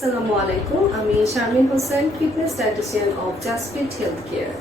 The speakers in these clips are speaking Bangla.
আসসালামু আলাইকুম, আমি Sharmin Hossain, fitness dietician of Jasfit health care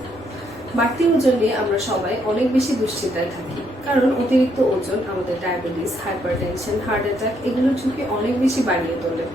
বাড়তি ওজন নিয়ে আমরা সবাই অনেক বেশি দুশ্চিন্তায় থাকি, কারণ অতিরিক্ত ওজন আমাদের ডায়াবেটিস, হাইপারটেনশন, হার্ট অ্যাটাক এগুলোর ঝুঁকি অনেক বেশি বাড়িয়ে তোলে।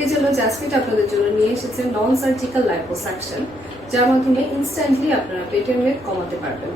এই জন্য জাসফিট আপনাদের জন্য নিয়ে এসেছে নন সার্জিক্যাল লাইপোসাকশন যার মাধ্যমে ইনস্ট্যান্টলি আপনারা পেটের ওয়েট কমাতে পারবেন।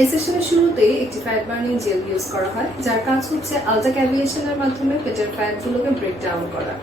এই সেশনের শুরুতেই একটি ফ্যাট বার্নিং জেল ইউজ করা হয়, যার কাজ হচ্ছে আলট্রা ক্যাভিয়েশনের মাধ্যমে পেটের ফ্যাটগুলোকে ব্রেক ডাউন করা।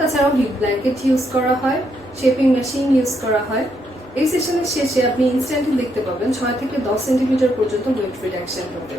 তাছাড়াও হিট ব্ল্যাঙ্কেট ইউজ করা হয়, শেপিং মেশিন ইউজ করা হয়। এই সেশনের শেষে আপনি ইনস্ট্যান্টলি দেখতে পাবেন ছয় থেকে দশ সেন্টিমিটার পর্যন্ত ওয়েট রিডাকশন হতে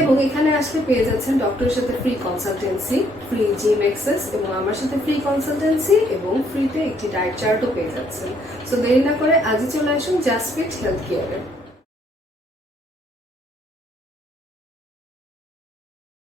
এবং এখানে আসলে পেয়ে যাচ্ছেন ডক্টরের সাথে free consultancy free gym access এবং আমার সাথে ফ্রি কনসালটেন্সি এবং ফ্রিতে একটি ডায়েট চার্টও পেয়ে যাচ্ছেন। সো দেরি না করে আজই চলে আসুন জাস্ট ফিট হেলথ কেয়ারে